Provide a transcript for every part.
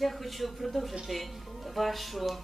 я хочу продовжити вашу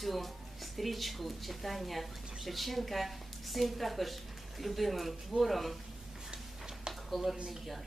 цю стрічку читання Шевченка своїм також любимим твором Холодний Яр.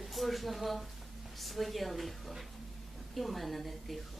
У кожного своє лихо, і в мене не тихо,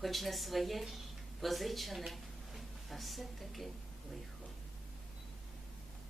хоч не своє, позичене, а все-таки лихо.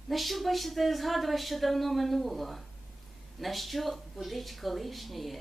На що бачите, згадува, що давно минуло, на що будить колишнє,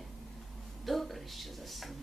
добре, що заснуло,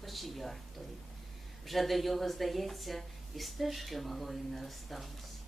хоч і яр той. Вже до його, здається, і стежки малої не осталось.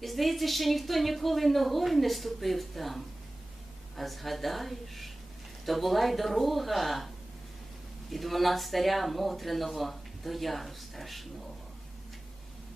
І здається, що ніхто ніколи ногою не ступив там. А згадаєш, то була й дорога від монастиря Мотриного до яру страшного.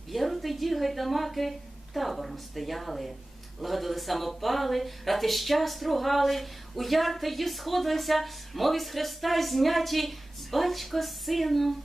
В яру тоді гайдамаки табором стояли, лагодили самопали, ратища стругали, у яр тоді сходилися, мов із Христа зняті батько з сином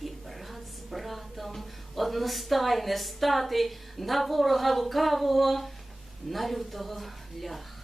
і брат з братом, одностайне стати на ворога лукавого, на лютого ляха.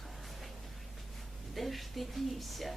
Де ж ти дівся,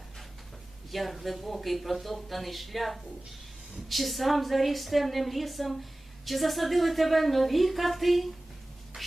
яр глибокий протоптаний шляху, чи сам заріс темним лісом, чи засадили тебе нові кати,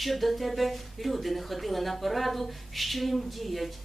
щоб до тебе люди не ходили на пораду, що їм діять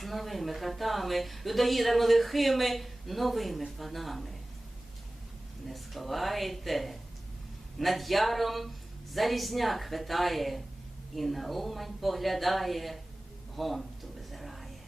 з новими катами, людоїдами лихими, новими панами. Не сховайте, над яром залізняк хвитає, і на умань поглядає, гонту визирає.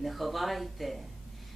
Не ховайте,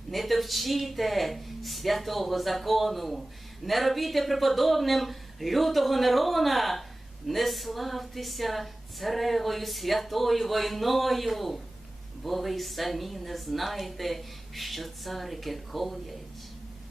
не товчіте святого закону, не робіте преподобним лютого Нерона, не славтеся царевою святою войною, бо ви й самі не знаєте, що царики коять,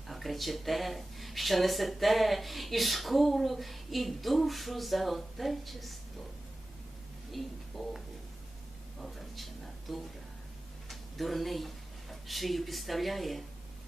а кричите, що несете і шкуру, і душу за отечество, і Богу овечена дура. Дурний шию підставляє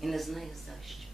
і не знає за що.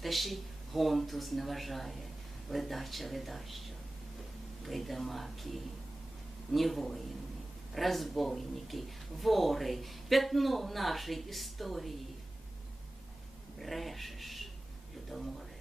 Та ще й гонту зневажає, ледача ледащо. Гайдамаки, ні воїни, розбойники, вори, пятно в нашій історії. Брешеш, Людоморе,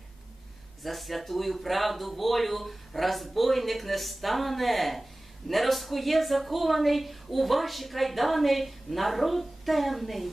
за святую правду волю розбойник не стане, не розкує закований у ваші кайдани народ темний,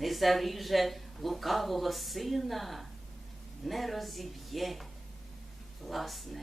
не заріже лукавого сина, не розіб'є власне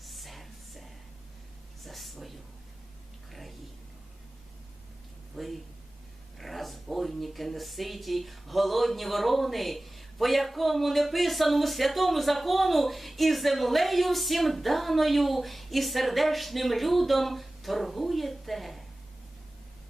серце за свою країну. Ви, розбойники неситі, голодні ворони, по якому неписаному святому закону і землею всім даною, і сердешним людом торгуєте,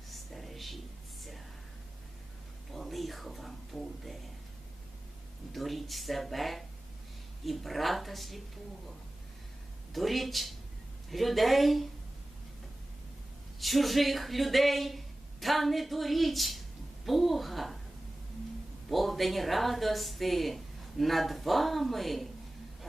стережіться, бо лихо вам буде. Доріть себе і брата сліпого, доріть людей, чужих людей, та не доріч Бога, бо радости над вами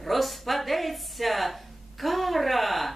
розпадеться кара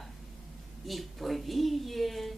і повіє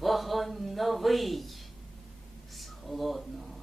вогонь новий з холодного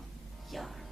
Яра.